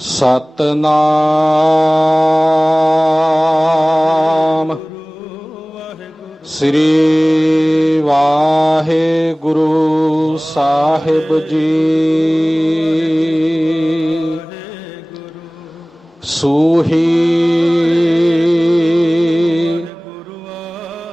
ਸਤਨਾਮ। ਸ੍ਰੀ ਵਾਹਿਗੁਰੂ ਸਾਹਿਬ ਜੀ। ਸੂਹੀ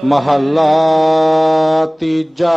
ਮਹੱਲਾ ਤੀਜਾ।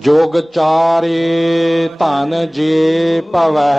ਜੋਗ ਚਾਰੇ ਧਨ ਜੇ ਭਵੈ।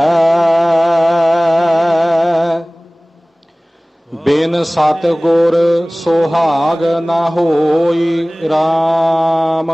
ਬਿਨ ਸਤ ਗੁਰ ਸੁਹਾਗ ਨਾ ਹੋਈ RAM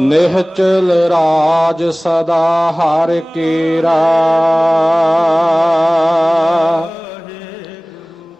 ਨਿਹਚਲ ਰਾਜ ਸਦਾ ਹਰ ਕੇਰਾ।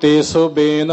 ਤਿਸ ਬਿਨ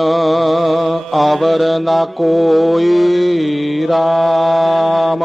ਆਵਰ ਨਾ ਕੋਈ RAM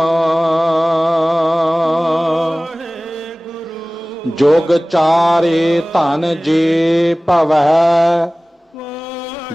ਜੋਗ ਚਾਰੇ ਧਨ ਜੇ ਭਵੈ,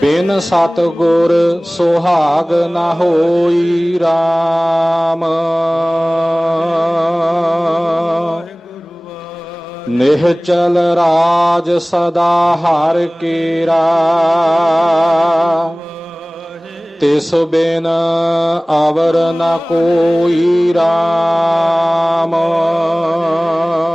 ਬਿਨ ਸਤ ਗੁਰ ਸੁਹਾਗ ਨਾ ਹੋਈ RAM ਨਿਹਚਲ ਰਾਜ ਸਦਾ ਹਰ ਕੇਰਾ। ਤਿਸ ਬਿਨ ਆਵਰ ਨਾ ਕੋਈ RAM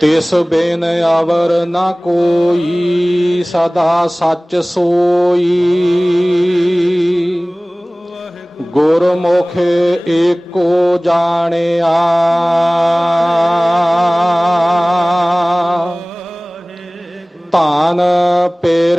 ਤਿਸ ਬਿਨ ਆਵਰ ਨਾ ਕੋਈ ਸਦਾ ਸੱਚ ਸੋਈ। ਗੁਰਮੁਖ ਏਕੋ ਜਾਣਿਆ। ਧਨ ਪਿਰ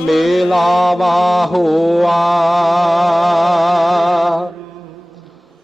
ਮੇਲਾਵਾ ਹੋਆ।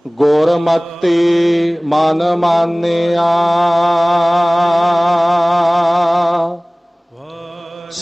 ਗੁਰਮਤੀ ਮਨ ਮਾਨਿਆ।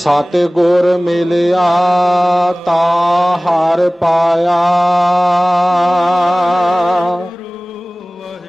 ਸਤ ਗੁਰ ਮਿਲਿਆ ਤਾ ਹਰ ਪਾਇਆ।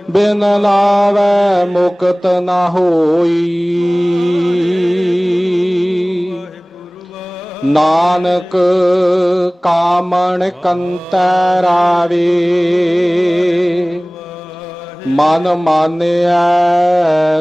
ਬਿਨ ਲਾਵੇ ਮੁਕਤ ਨਾ ਹੋਈ। ਨਾਨਕ ਕਾਮਣ ਕੰਤੈ ਰਾਵੇ ਮਨ ਮਾਨਿਆ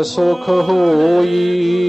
ਸੁਖ ਹੋਈ।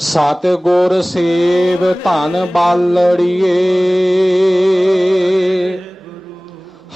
ਸਤ ਗੁਰ ਸੇਵ ਧਨ ਬਾਲੜੀਏ।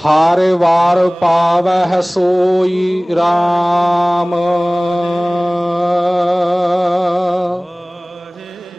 ਹਰ ਵਾਰ ਪਾਵਹਿ ਸੋਈ RAM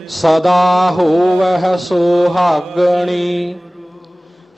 ਸਦਾ ਹੋਵਹਿ ਸੋਹਾਗਣੀ,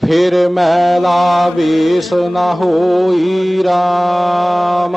ਫਿਰ ਮੈਲਾ ਵੇਸ ਨਾ ਹੋਈ RAM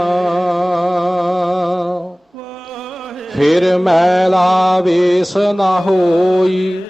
ਫਿਰ ਮੈਲਾ ਵੇਸ ਨਾ ਹੋਈ,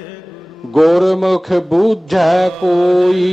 ਗੁਰਮੁਖ ਬੂਝੈ ਕੋਈ।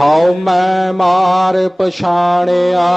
ਹਉ ਮੈਂ ਮਾਰ ਪਛਾਣਿਆ।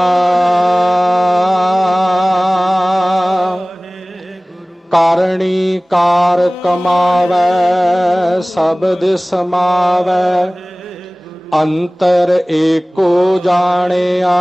ਕਾਰਣੀ ਕਾਰ ਕਮਾਵੈ, ਸਬਦ ਸਮਾਵੈ। ਅੰਤਰ ਏਕੋ ਜਾਣਿਆ।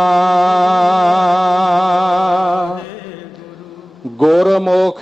ਗੁਰਮੁਖ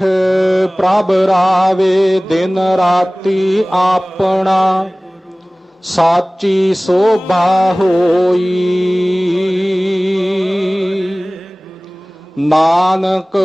ਪ੍ਰਭ ਰਾਵੇ ਦਿਨ ਰਾਤੀ ਆਪਣਾ, ਸਾਚੀ ਸੋਭਾ ਹੋਈ। ਨਾਨਕ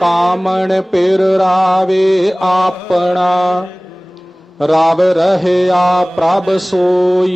ਕਾਮਣ ਪਿਰ ਰਾਵੇ ਆਪਣਾ ਰਵ ਰਹਿਆ ਪ੍ਰਭ ਸੋਈ।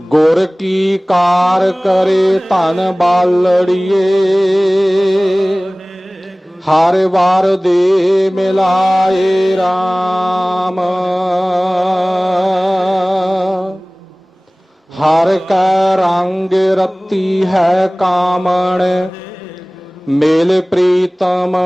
ਗੁਰ ਕੀ ਕਾਰ ਕਰੇ ਧਨ ਬਾਲੜੀਏ। ਹਰ ਵਾਰ ਦੇ ਮਿਲਾਏ RAM ਹਰ ਕੈ ਰੰਗ ਰਤੀ ਹੈ ਕਾਮਣ। ਮੇਲ ਪ੍ਰੀਤਮ,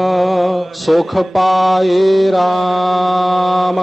ਸੁਖ ਪਾਏ RAM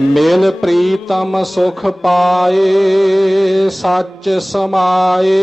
ਮੇਲ ਪ੍ਰੀਤਮ, ਸੁਖ ਪਾਏ, ਸੱਚ ਸਮਾਏ।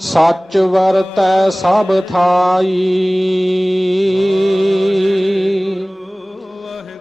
ਸੱਚ ਵਰਤੈ ਸਭ ਥਾਈ।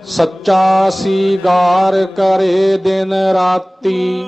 ਸੱਚਾ ਸੀਗਾਰ ਕਰੇ ਦਿਨ ਰਾਤੀ।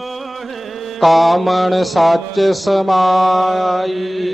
ਕਾਮਣ ਸੱਚ ਸਮਾਈ।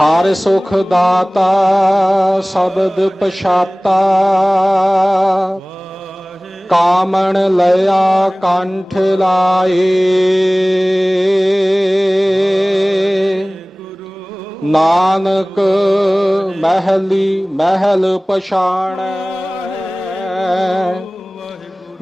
ਹਰ ਸੁਖ ਦਾਤਾ ਸ਼ਬਦ ਪਛਾਤਾ। ਕਾਮਣ ਲਿਆ ਕੰਠ ਲਾਏ। ਨਾਨਕ ਮਹਿਲੀ ਮਹਿਲ ਪਛਾਣੈ।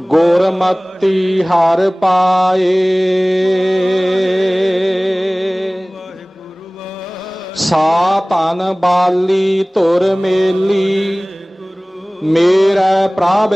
ਗੁਰਮਤੀ ਹਰ ਪਾਏ। ਸਾ ਤਨ ਬਾਲੀ ਤੁਰ ਮੇਲੀ, ਮੇਰਾ ਪ੍ਰਭ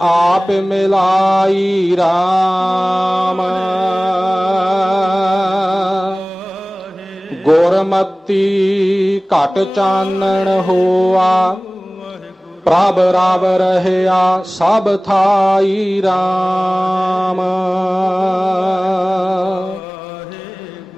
ਆਪ ਮਿਲਾਈ RAM ਗੁਰਮਤੀ ਘਟ ਚਾਨਣ ਹੋਆ ਪ੍ਰਭ ਰਾਵ ਰਹਿਆ ਸਭ ਥਾਈ RAM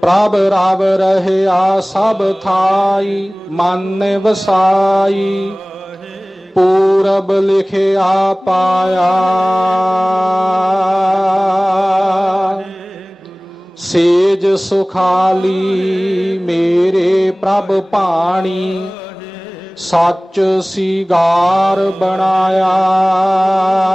ਪ੍ਰਭ ਰਾਵ ਰਹਿਆ ਸਭ ਥਾਈ ਮਨ ਵਸਾਈ। ਪੂਰਬ ਲਿਖਿਆ ਪਾਇਆ। ਸੇਜ ਸੁਖਾਲੀ ਮੇਰੇ ਪ੍ਰਭ ਪਾਣੀ। ਸੱਚ ਸ਼ਿਗਾਰ ਬਣਾਇਆ।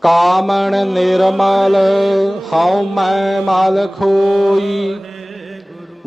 ਕਾਮਣ ਨਿਰਮਲ ਹਉ ਮੈਂ ਮਲ ਖੋਈ।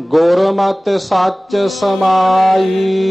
ਗੁਰਮਤਿ ਸੱਚ ਸਮਾਈ।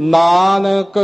ਨਾਨਕ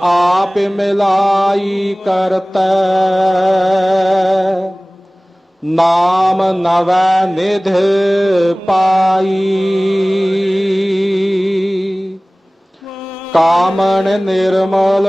ਆਪ ਮਿਲਾਈ ਕਰਤੈ। ਨਾਮ ਨਵੈ ਨਿਧ ਪਾਈ। ਕਾਮਣ ਨਿਰਮਲ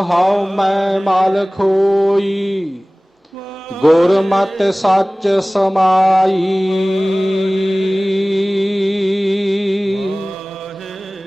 ਹਉ ਮੈਂ ਮਲ ਖੋਈ। ਗੁਰਮਤਿ ਸੱਚ ਸਮਾਈ।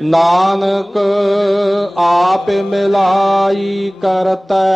ਨਾਨਕ ਆਪ ਮਿਲਾਈ ਕਰਤੈ।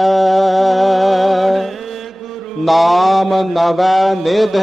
ਨਾਮ ਨਵੈ ਨਿਧ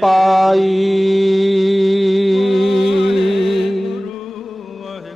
ਪਾਈ।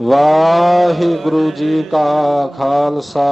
ਵਾਹਿਗੁਰੂ ਜੀ ਕਾ ਖਾਲਸਾ,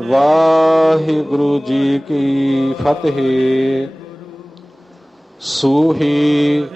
ਵਾਹਿਗੁਰੂ ਜੀ ਕੀ ਫਤਿਹ। ਸੂਹੀ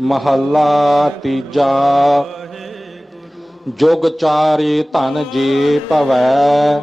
ਮਹੱਲਾ ਤੀਜਾ, ਜੁਗ ਚਾਰੇ ਧਨ ਜੀ ਭਵੈ।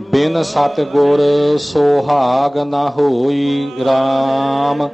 ਬਿਨ ਸਤ ਗੁਰ ਸੁਹਾਗ ਨ ਹੋਈ RAM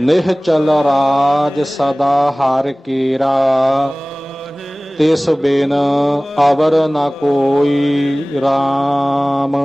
ਨਿਹਚਲ ਰਾਜ ਸਦਾ ਹਰ ਕੀਰਾ। ਤਿਸ ਬਿਨ ਅਵਰ ਨਾ ਕੋਈ RAM